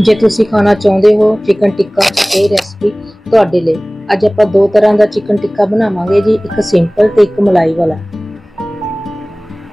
ਜੇ ਤੁਸੀਂ ਖਾਣਾ ਚਾਹੁੰਦੇ ਹੋ ਚਿਕਨ ਟਿੱਕਾ ਇਹ ਰੈਸਪੀ ਤੁਹਾਡੇ ਲਈ। ਅੱਜ ਆਪਾਂ ਦੋ ਤਰ੍ਹਾਂ ਦਾ ਚਿਕਨ ਟਿੱਕਾ ਬਣਾਵਾਂਗੇ ਜੀ, ਇੱਕ ਸਿੰਪਲ ਤੇ ਇੱਕ ਮਲਾਈ ਵਾਲਾ।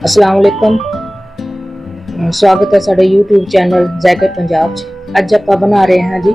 ਅਸਲਾਮ ਵਾਲੇਕਮ ਸਵਾਗਤ ਹੈ ਸਾਡੇ YouTube ਚੈਨਲ ਜੈਕਟ ਪੰਜਾਬ 'ਚ। ਅੱਜ ਆਪਾਂ ਬਣਾ ਰਹੇ ਹਾਂ ਜੀ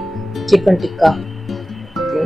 ਚਿਕਨ ਟਿੱਕਾ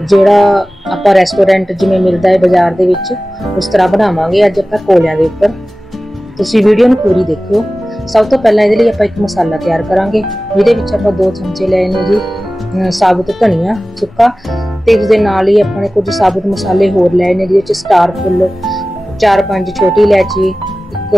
ਜਿਹੜਾ ਆਪਾਂ ਰੈਸਟੋਰੈਂਟ ਜਿਵੇਂ ਮਿਲਦਾ ਹੈ ਬਾਜ਼ਾਰ ਦੇ ਵਿੱਚ, ਉਸ ਤਰ੍ਹਾਂ ਬਣਾਵਾਂਗੇ। ਅੱਜ ਆਪਾਂ ਕੋਲਿਆਂ ਦੇ ਉੱਪਰ। ਤੁਸੀਂ ਵੀਡੀਓ ਨੂੰ ਪੂਰੀ ਦੇਖਿਓ ਸਭ ਤੋਂ ਪਹਿਲਾਂ ਇਹਦੇ ਲਈ ਆਪਾਂ ਇੱਕ ਮਸਾਲਾ ਤਿਆਰ ਕਰਾਂਗੇ। ਜਿਹਦੇ ਵਿੱਚ ਆਪਾਂ ਦੋ ਚਮਚੇ ਲਏ ਨੇ ਜੀ ਅਮ ਸਾਬੁਤ ਧਨੀਆ ਸੁੱਕਾ ਤੇ ਇਸ ਦੇ ਨਾਲ ਹੀ ਆਪਾਂ ਨੇ ਕੁਝ ਸਾਬੁਤ ਮਸਾਲੇ ਹੋਰ ਲਏ ਨੇ, ਜਿਹਦੇ ਵਿੱਚ ਸਟਾਰ ਫੁੱਲ, ਚਾਰ ਪੰਜ ਛੋਟੀ ਇਲਾਇਚੀ, ਇੱਕ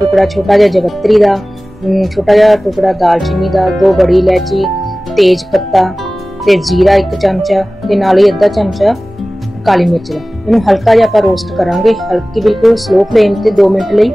ਟੁਕੜਾ ਛੋਟਾ ਜਿਹਾ ਜਵੱਤਰੀ ਦਾ ਛੋਟਾ ਜਿਹਾ ਟੁਕੜਾ ਦਾਲਚੀਨੀ ਦਾ, ਦੋ ਬੜੀ ਇਲਾਇਚੀ, ਤੇਜ ਪੱਤਾ ਤੇ ਜ਼ੀਰਾ ਇੱਕ ਚਮਚਾ ਤੇ ਨਾਲ ਹੀ ਅੱਧਾ ਚਮਚਾ ਕਾਲੀ ਮਿਰਚ ਦਾ। ਇਹਨੂੰ ਹਲਕਾ ਜਿਹਾ ਆਪਾਂ ਰੋਸਟ ਕਰਾਂਗੇ। ਹਲਕੀ ਬਿਲਕੁਲ ਸਲੋ ਫਲੇਮ ਤੇ 2 ਮਿੰਟ ਲਈ।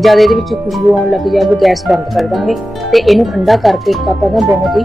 ਜਦ ਇਹਦੇ ਵਿੱਚ ਖੁਸ਼ਬੂ ਆਉਣ ਲੱਗ ਜਾਵੇ ਗੈਸ ਬੰਦ ਕਰ ਦਾਂਗੇ। ਤੇ ਇਹਨੂੰ ਠੰਡਾ ਕਰਕੇ ਆਪਾਂ ਨਾ ਬਹੁਤ ਹੀ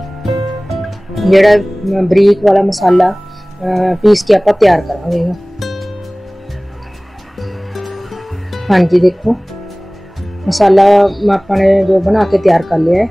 ਜਿਹੜਾ ਬਰੀਕ ਵਾਲਾ ਮਸਾਲਾ ਪੀਸ ਕੇ ਆਪਾਂ ਤਿਆਰ ਕਰਾਂਗੇ ਇਹਨੂੰ। ਹਾਂਜੀ, ਦੇਖੋ। ਮਸਾਲਾ ਆਪਾਂ ਨੇ ਜੋ ਬਣਾ ਕੇ ਤਿਆਰ ਕਰ ਲਿਆ ਹੈ।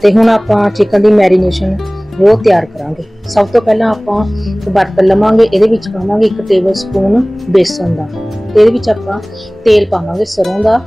ਤੇ ਹੁਣ ਆਪਾਂ ਚਿਕਨ ਦੀ ਮੈਰੀਨੇਸ਼ਨ ਉਹ ਤਿਆਰ ਕਰਾਂਗੇ। ਸਭ ਤੋਂ ਪਹਿਲਾਂ ਆਪਾਂ ਇੱਕ ਬਰਤਨ ਲਵਾਂਗੇ, ਇਹਦੇ ਵਿੱਚ ਪਾਵਾਂਗੇ 1 ਟੇਬਲ ਸਪੂਨ ਬੇਸਨ ਦਾ। ਤੇ ਇਹਦੇ ਵਿੱਚ ਆਪਾਂ ਤੇਲ ਪਾਵਾਂਗੇ ਸਰੋਂ ਦਾ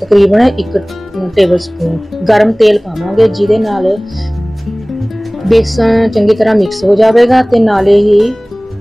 ਤਕਰੀਬਨ 1 ਟੇਬਲ ਸਪੂਨ ਗਰਮ ਤੇਲ ਪਾਵਾਂਗੇ, ਜਿਹਦੇ ਨਾਲ ਬੇਸਨ ਚੰਗੀ ਤਰ੍ਹਾਂ ਮਿਕਸ ਹੋ ਜਾਵੇਗਾ ਤੇ ਨਾਲੇ ਹੀ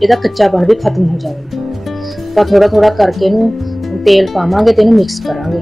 ਇਹਦਾ ਕੱਚਾਪਣ ਵੀ ਖਤਮ ਹੋ ਜਾਵੇਗਾ। ਆਪਾਂ ਥੋੜਾ ਥੋੜਾ ਕਰਕੇ ਇਹਨੂੰ ਤੇਲ ਪਾਵਾਂਗੇ ਤੇ ਇਹਨੂੰ ਮਿਕਸ ਕਰਾਂਗੇ।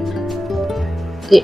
ਤੇ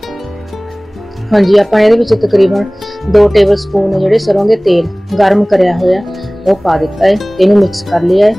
ਹਾਂਜੀ, ਆਪਾਂ ਇਹਦੇ ਵਿੱਚ ਤਕਰੀਬਨ 2 ਟੇਬਲ ਸਪੂਨ ਜਿਹੜੇ ਸਰੋਂ ਦੇ ਤੇਲ ਗਰਮ ਕਰਿਆ ਹੋਇਆ, ਉਹ ਪਾ ਦਿੱਤਾ ਹੈ। ਇਹਨੂੰ ਮਿਕਸ ਕਰ ਲਿਆ ਹੈ।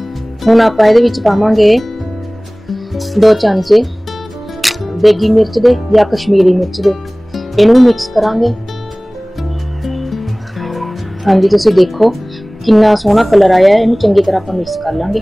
ਹੁਣ ਆਪਾਂ ਇਹਦੇ ਵਿੱਚ ਪਾਵਾਂਗੇ 2 ਚਮਚੇ ਦੇਗੀ ਮਿਰਚ ਦੇ ਜਾਂ ਕਸ਼ਮੀਰੀ ਮਿਰਚ ਦੇ। ਇਹਨੂੰ ਮਿਕਸ ਕਰਾਂਗੇ। ਹਾਂਜੀ, ਤੁਸੀਂ ਦੇਖੋ ਕਿੰਨਾ ਸੋਹਣਾ ਕਲਰ ਆਇਆ ਹੈ। ਇਹਨੂੰ ਚੰਗੀ ਤਰ੍ਹਾਂ ਆਪਾਂ ਮਿਕਸ ਕਰ ਲਾਂਗੇ।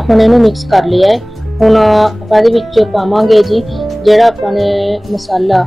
ਹੁਣ ਇਹਨੂੰ ਮਿਕਸ ਕਰ ਲਿਆ ਹੈ। ਹੁਣ ਆਪਾਂ ਇਹਦੇ ਵਿੱਚ ਪਾਵਾਂਗੇ ਜੀ, ਜਿਹੜਾ ਆਪਾਂ ਨੇ ਮਸਾਲਾ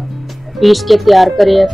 ਪੀਸ ਕੇ ਤਿਆਰ ਕਰਿਆ,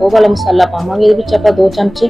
ਉਹ ਵਾਲਾ ਮਸਾਲਾ ਪਾਵਾਂਗੇ। ਇਹਦੇ ਵਿੱਚ ਆਪਾਂ 2 ਚਮਚੇ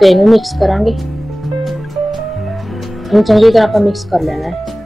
ਤੇ ਇਹਨੂੰ ਮਿਕਸ ਕਰਾਂਗੇ। ਇਹਨੂੰ ਚੰਗੀ ਤਰ੍ਹਾਂ ਆਪਾਂ ਮਿਕਸ ਕਰ ਲੈਣਾ ਹੈ।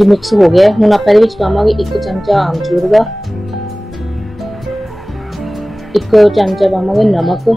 ਜੀ ਮਿਕਸ ਹੋ ਗਿਆ ਹੁਣ ਆਪਾਂ ਇਹਦੇ ਵਿੱਚ ਪਾਵਾਂਗੇ 1 ਚਮਚਾ ਆਮਚੂਰ ਦਾ ਇੱਕ ਚਮਚਾ ਪਾਵਾਂਗੇ ਨਮਕ।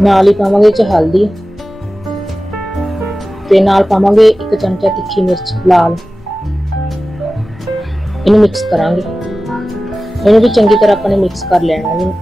ਨਾਲ ਹੀ ਪਾਵਾਂਗੇ ਚ ਹਲਦੀ। ਤੇ ਨਾਲ ਪਾਵਾਂਗੇ 1 ਚਮਚਾ ਤਿੱਖੀ ਮਿਰਚ, ਲਾਲ। ਇਹਨੂੰ ਮਿਕਸ ਕਰਾਂਗੇ। ਇਹਨੂੰ ਵੀ ਚੰਗੀ ਤਰ੍ਹਾਂ ਆਪਾਂ ਨੇ ਮਿਕਸ ਕਰ ਲੈਣਾ ਹੈ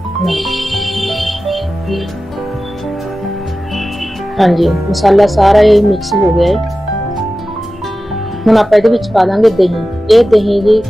ਹਾਂਜੀ, ਮਸਾਲਾ ਸਾਰਾ ਇਹ ਮਿਕਸ ਹੋ ਗਿਆ ਹੈ। ਹੁਣ ਆਪਾਂ ਇਹਦੇ ਵਿੱਚ ਪਾ ਦਾਂਗੇ ਦਹੀਂ। ਇਹ ਦਹੀਂ ਦੀ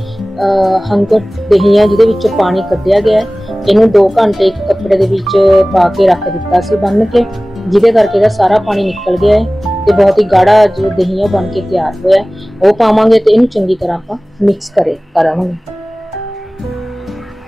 ਹੰਕਟ ਦਹੀਂ ਹੈ ਜਿਹਦੇ ਵਿੱਚੋਂ ਪਾਣੀ ਕੱਢਿਆ ਗਿਆ ਇਹਨੂੰ 2 ਘੰਟੇ ਇੱਕ ਕੱਪੜੇ ਦੇ ਵਿੱਚ ਪਾ ਕੇ ਰੱਖ ਦਿੱਤਾ ਸੀ, ਬੰਨ ਕੇ। ਜਿਹਦੇ ਕਰਕੇ ਇਹਦਾ ਸਾਰਾ ਪਾਣੀ ਨਿਕਲ ਗਿਆ ਹੈ ਤੇ ਬਹੁਤ ਹੀ ਗਾੜਾ ਜੋ ਦਹੀਂ ਉਹ ਬਣ ਕੇ ਤਿਆਰ ਹੋਇਆ ਉਹ ਪਾਵਾਂਗੇ ਤੇ ਇਹਨੂੰ ਚੰਗੀ ਤਰ੍ਹਾਂ ਆਪਾਂ ਮਿਕਸ ਕਰੇ, ਕਰਾਂਗੇ।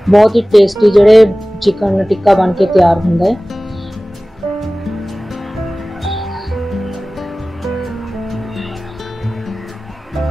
ਬਹੁਤ ਹੀ ਟੇਸਟੀ ਜਿਹੜੇ ਚਿਕਨ ਟਿੱਕਾ ਬਣ ਕੇ ਤਿਆਰ ਹੁੰਦਾ ਹੈ।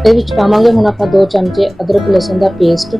ਇਹਦੇ ਵਿੱਚ ਪਾਵਾਂਗੇ ਹੁਣ ਆਪਾਂ 2 ਚਮਚੇ ਅਦਰਕ ਲਸਣ ਦਾ ਪੇਸਟ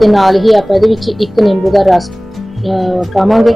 ਤੇ ਨਾਲ ਹੀ ਆਪਾਂ ਇਹਦੇ ਵਿੱਚ ਇੱਕ ਨਿੰਬੂ ਦਾ ਰਸ ਅਹ, ਪਾਵਾਂਗੇ।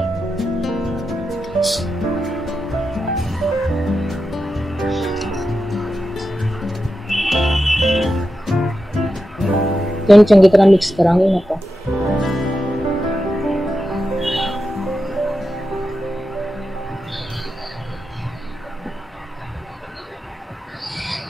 ਤੇ ਇਹਨੂੰ ਚੰਗੀ ਤਰ੍ਹਾਂ ਮਿਕਸ ਕਰਾਂਗੇ ਹੁਣ ਆਪਾਂ।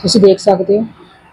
ਤੁਸੀਂ ਦੇਖ ਸਕਦੇ ਹੋ।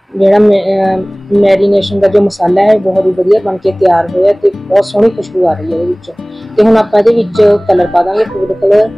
ਜਿਹੜਾ ਮੈਰੀਨੇਸ਼ਨ ਦਾ ਜੋ ਮਸਾਲਾ ਹੈ ਬਹੁਤ ਹੀ ਵਧੀਆ ਬਣ ਕੇ ਤਿਆਰ ਹੋਇਆ ਤੇ ਬਹੁਤ ਸੋਹਣੀ ਖੁਸ਼ਬੂ ਆ ਰਹੀ ਹੈ ਇਹਦੇ ਵਿੱਚ। ਤੇ ਹੁਣ ਆਪਾਂ ਇਹਦੇ ਵਿੱਚ ਕਲਰ ਪਾ ਦਾਂਗੇ ਫੂਡ ਕਲਰ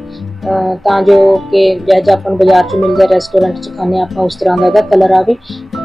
ਤਾਂ ਜੋ ਕਿ ਜਿਹੜਾ ਆਪਾਂ ਨੂੰ ਬਾਜ਼ਾਰ 'ਚ ਮਿਲਦਾ ਰੈਸਟੋਰੈਂਟ 'ਚ ਖਾਣੇ ਆਪਾਂ, ਉਸ ਤਰ੍ਹਾਂ ਦਾ ਇਹਦਾ ਕਲਰ ਆਵੇ।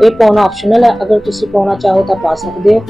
ਇਹ ਪਾਉਣਾ ਆਪਸ਼ਨਲ ਹੈ, ਅਗਰ ਤੁਸੀਂ ਪਾਉਣਾ ਚਾਹੋ ਤਾਂ ਪਾ ਸਕਦੇ ਹੋ।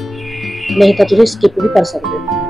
ਨਹੀਂ ਤਾਂ ਤੁਸੀਂ ਸਕਿਪ ਵੀ ਕਰ ਸਕਦੇ ਹੋ।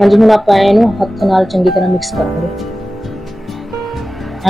ਹਾਂਜੀ, ਹੁਣ ਆਪਾਂ ਇਹਨੂੰ ਹੱਥ ਨਾਲ ਚੰਗੀ ਤਰ੍ਹਾਂ ਮਿਕਸ ਕਰਾਂਗੇ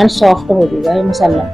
ਐਂਡ ਸੌਫਟ ਹੋ ਜਾਊਗਾ ਇਹ ਮਸਾਲਾ।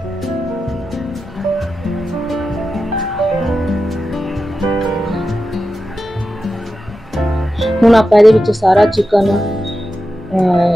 ਹੁਣ ਆਪਾਂ ਇਹਦੇ ਵਿੱਚ ਸਾਰਾ ਚਿਕਨ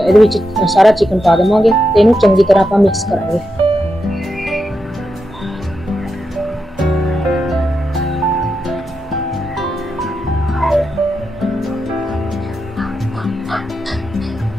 ਇਹਦੇ ਵਿੱਚ ਸਾਰਾ ਚਿਕਨ ਪਾ ਦੇਵਾਂਗੇ ਤੇ ਇਹਨੂੰ ਚੰਗੀ ਤਰ੍ਹਾਂ ਆਪਾਂ ਮਿਕਸ ਕਰਾਂਗੇ।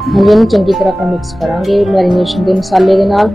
ਹੁਣ ਇਹਨੂੰ ਚੰਗੀ ਤਰ੍ਹਾਂ ਆਪਾਂ ਮਿਕਸ ਕਰਾਂਗੇ ਮੈਰੀਨੇਸ਼ਨ ਦੇ ਮਸਾਲੇ ਦੇ ਨਾਲ,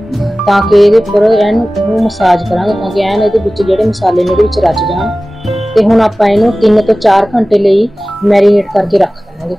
ਤਾਂ ਕਿ ਇਹਦੇ ਉੱਪਰ ਐਨ ਮਸਾਜ ਕਰਾਂਗੇ, ਤਾਂ ਕਿ ਐਨ ਇਹਦੇ ਵਿੱਚ ਜਿਹੜੇ ਮਸਾਲੇ ਨੇ, ਇਹਦੇ ਵਿੱਚ ਰਚ ਜਾਣ। ਤੇ ਹੁਣ ਆਪਾਂ ਇਹਨੂੰ 3 ਤੋਂ 4 ਘੰਟੇ ਲਈ ਮੈਰੀਨੇਟ ਕਰਕੇ ਰੱਖ ਦੇਵਾਂਗੇ।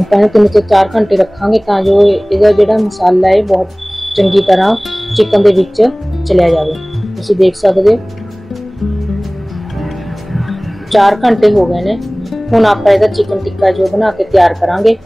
ਆਪਾਂ ਇਹਨੂੰ 3 ਤੋਂ 4 ਘੰਟੇ ਰੱਖਾਂਗੇ ਤਾਂ ਜੋ ਇਹਦਾ ਜਿਹੜਾ ਮਸਾਲਾ ਹੈ ਬਹੁਤ ਚੰਗੀ ਤਰ੍ਹਾਂ ਚਿਕਨ ਦੇ ਵਿੱਚ ਚਲਿਆ ਜਾਵੇ। ਤੁਸੀਂ ਦੇਖ ਸਕਦੇ ਹੋ। 4 ਘੰਟੇ ਹੋ ਗਏ ਨੇ। ਹੁਣ ਆਪਾਂ ਇਹਦਾ ਚਿਕਨ ਟਿੱਕਾ ਜੋ ਬਣਾ ਕੇ ਤਿਆਰ ਕਰਾਂਗੇ।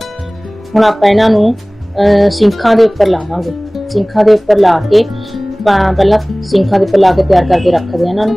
ਹੁਣ ਆਪਾਂ ਇਹਨਾਂ ਨੂੰ ਅਹ, ਸਿੰਖਾਂ ਦੇ ਉੱਪਰ ਲਾਵਾਂਗੇ। ਸਿੰਖਾਂ ਦੇ ਉੱਪਰ ਲਾ ਕੇ ਪਹਿਲਾਂ ਸਿੰਖਾਂ ਦੇ ਉੱਪਰ ਲਾ ਕੇ ਤਿਆਰ ਕਰਕੇ ਰੱਖਦੇ ਆ ਇਹਨਾਂ ਨੂੰ।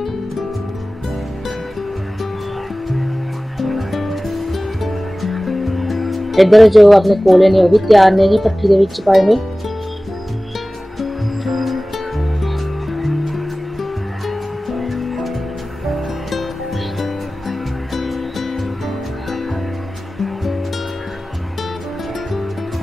ਇੱਧਰ ਜੋ ਆਪਣੇ ਕੋਲੇ ਨੇ ਉਹ ਵੀ ਤਿਆਰ ਨੇ ਜੀ, ਪੱਠੀ ਦੇ ਵਿੱਚ ਪਾਏ ਹੋਏ।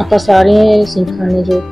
ਆਪਾਂ ਸਾਰੇ ਸਿੰਖਾਂ ਨੇ ਜੋ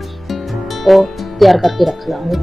ਉਹ ਤਿਆਰ ਕਰਕੇ ਰੱਖ ਲਾਂਗੇ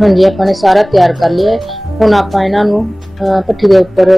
ਹਾਂਜੀ ਆਪਾਂ ਨੇ ਸਾਰਾ ਤਿਆਰ ਕਰ ਲਿਆ ਹੈ। ਹੁਣ ਆਪਾਂ ਇਹਨਾਂ ਨੂੰ ਅਹ, ਭੱਠੀ ਦੇ ਉੱਪਰ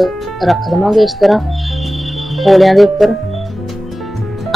ਰੱਖ ਦਵਾਂਗੇ ਇਸ ਤਰ੍ਹਾਂ ਕੋਲਿਆਂ ਦੇ ਉੱਪਰ।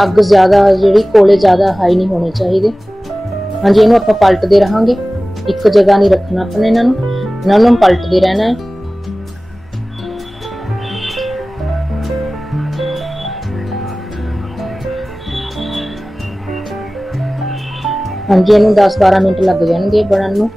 ਅੱਗ ਜ਼ਿਆਦਾ, ਜਿਹੜੀ ਕੋਲੇ ਜ਼ਿਆਦਾ ਹਾਈ ਨਹੀਂ ਹੋਣੇ ਚਾਹੀਦੇ। ਹਾਂਜੀ, ਇਹਨੂੰ ਆਪਾਂ ਪਲਟਦੇ ਰਹਾਂਗੇ। ਇੱਕ ਜਗ੍ਹਾ ਨਹੀਂ ਰੱਖਣਾ ਆਪਣੇ ਇਹਨਾਂ ਨੂੰ। ਇਹਨਾਂ ਨੂੰ ਪਲਟਦੇ ਰਹਿਣਾ ਹੈ। ਹਾਂਜੀ, ਇਹਨੂੰ 10-12 ਮਿੰਟ ਲੱਗ ਜਾਣਗੇ ਬਣਨ ਨੂੰ।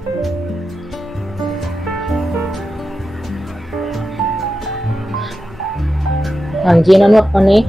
ਹਾਂਜੀ, ਇਹਨਾਂ ਨੂੰ ਆਪਾਂ ਨੇ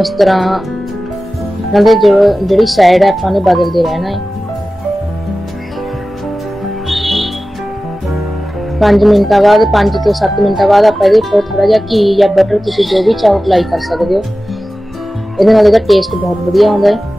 ਇਸ ਤਰ੍ਹਾਂ ਇਹਨਾਂ ਦੇ ਜਿਹੜੀ ਸਾਈਡ ਹੈ, ਆਪਾਂ ਨੇ ਬਦਲਦੇ ਰਹਿਣਾ ਹੈ। 5 ਮਿੰਟਾਂ ਬਾਅਦ 5 ਤੋਂ 7 ਮਿੰਟਾਂ ਬਾਅਦ ਆਪਾਂ ਇਹਦੇ ਉੱਪਰ ਥੋੜਾ ਜਿਹਾ ਘੀ ਜਾਂ ਬਟਰ ਤੁਸੀਂ ਜੋ ਵੀ ਚਾਹੋ ਅਪਲਾਈ ਕਰ ਸਕਦੇ ਹੋ। ਇਹਦੇ ਨਾਲ ਇਹਦਾ ਟੇਸਟ ਬਹੁਤ ਵਧੀਆ ਆਉਂਦਾ ਹੈ।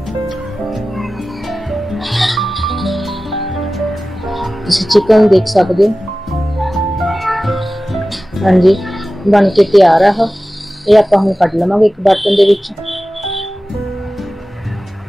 ਤੁਸੀਂ ਚਿਕਨ ਦੇਖ ਸਕਦੇ ਹੋ। ਹਾਂਜੀ, ਬਣ ਕੇ ਤਿਆਰ ਆ ਆਹ। ਇਹ ਆਪਾਂ ਹੁਣ ਕੱਢ ਲਵਾਂਗੇ ਇੱਕ ਬਰਤਨ ਦੇ ਵਿੱਚ।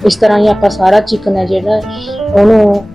ਇਸ ਤਰ੍ਹਾਂ ਹੀ ਆਪਾਂ ਸਾਰਾ ਚਿਕਨ ਹੈ ਜਿਹੜਾ, ਉਹਨੂੰ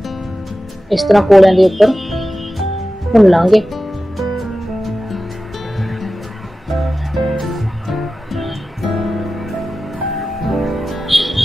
ਇਸ ਤਰ੍ਹਾਂ ਕੋਲਿਆਂ ਦੇ ਉੱਪਰ ਭੁੰਨ ਲਾਂਗੇ।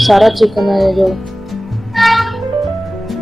ਸਾਰਾ ਚਿਕਨ ਹੈ ਜੋ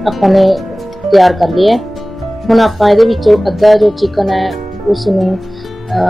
ਆਪਾਂ ਨੇ ਤਿਆਰ ਕਰ ਲਿਆ ਹੁਣ ਆਪਾਂ ਇਹਦੇ ਵਿੱਚੋਂ ਅੱਧਾ ਜੋ ਚਿਕਨ ਹੈ ਉਸ ਨੂੰ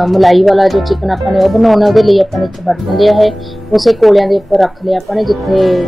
ਮਲਾਈ ਵਾਲਾ ਜੋ ਚਿਕਨ ਆਪਾਂ ਨੇ ਉਹ ਬਣਾਉਣਾ, ਉਹਦੇ ਲਈ ਆਪਾਂ ਨੇ ਇੱਕ ਬਰਤਨ ਲਿਆ ਹੈ ਉਸੇ ਕੋਲਿਆਂ ਦੇ ਉੱਪਰ ਰੱਖ ਲਿਆ ਆਪਾਂ ਨੇ, ਜਿੱਥੇ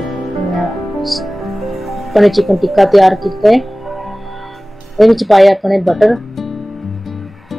ਆਪਾਂ ਨੇ ਚਿਕਨ ਟਿੱਕਾ ਤਿਆਰ ਕੀਤਾ ਹੈ ਇਹਦੇ ਵਿੱਚ ਪਾਇਆ ਆਪਾਂ ਨੇ ਬਟਰ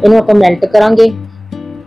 ਇਹਨੂੰ ਆਪਾਂ ਮੈਲਟ ਕਰਾਂਗੇ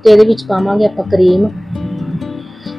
ਤੇ ਇਹਦੇ ਵਿੱਚ ਪਾਵਾਂਗੇ ਆਪਾਂ ਕਰੀਮ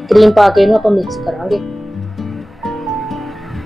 ਕਰੀਮ ਪਾ ਕੇ ਇਹਨੂੰ ਆਪਾਂ ਮਿਕਸ ਕਰਾਂਗੇ।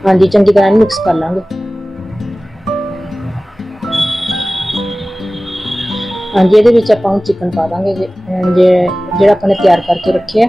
ਹਾਂਜੀ, ਚੰਗੀ ਤਰ੍ਹਾਂ ਮਿਕਸ ਕਰ ਲਾਂਗੇ। ਹਾਂਜੀ, ਇਹਦੇ ਵਿੱਚ ਆਪਾਂ ਹੁਣ ਚਿਕਨ ਪਾ ਦਾਂਗੇ ਜਿਹੜਾ ਆਪਾਂ ਨੇ ਤਿਆਰ ਕਰਕੇ ਰੱਖਿਆ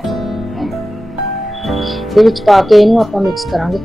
ਇਹਦੇ ਵਿੱਚ ਪਾ ਕੇ ਇਹਨੂੰ ਆਪਾਂ ਮਿਕਸ ਕਰਾਂਗੇ।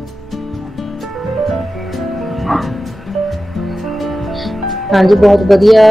ਹਾਂਜੀ, ਬਹੁਤ ਵਧੀਆ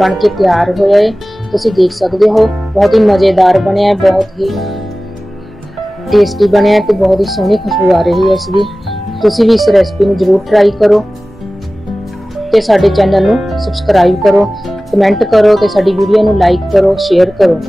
ਬਣ ਕੇ ਤਿਆਰ ਹੋਇਆ ਹੈ ਤੁਸੀਂ ਦੇਖ ਸਕਦੇ ਹੋ, ਬਹੁਤ ਹੀ ਮਜ਼ੇਦਾਰ ਬਣਿਆ ਹੈ, ਬਹੁਤ ਹੀ ਟੇਸਟੀ ਬਣਿਆ ਤੇ ਬਹੁਤ ਹੀ ਸੋਹਣੀ ਖੁਸ਼ਬੂ ਆ ਰਹੀ ਹੈ ਇਸ ਦੀ। ਤੁਸੀਂ ਵੀ ਇਸ ਰੈਸਪੀ ਨੂੰ ਜਰੂਰ ਟਰਾਈ ਕਰੋ ਤੇ ਸਾਡੇ ਚੈਨਲ ਨੂੰ ਸਬਸਕ੍ਰਾਈਬ ਕਰੋ। ਕਮੈਂਟ ਕਰੋ ਤੇ ਸਾਡੀ ਵੀਡੀਓ ਨੂੰ ਲਾਈਕ ਕਰੋ ਸ਼ੇਅਰ ਕਰੋ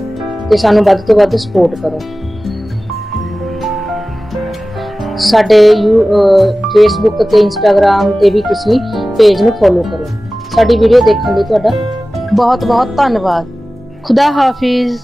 ਤੇ ਸਾਨੂੰ ਵੱਧ ਤੋਂ ਵੱਧ ਸਪੋਰਟ ਕਰੋ। ਸਾਡੇ ਫੇਸਬੁੱਕ ਤੇ ਇੰਸਟਾਗ੍ਰam ਤੇ ਵੀ ਤੁਸੀਂ ਪੇਜ ਨੂੰ ਫੋਲੋ ਕਰੋ। ਸਾਡੀ ਵੀਡੀਓ ਦੇਖਣ ਲਈ ਤੁਹਾਡਾ ਬਹੁਤ ਬਹੁਤ ਧੰਨਵਾਦ। ਖੁਦਾ ਹਾਫਿਜ਼।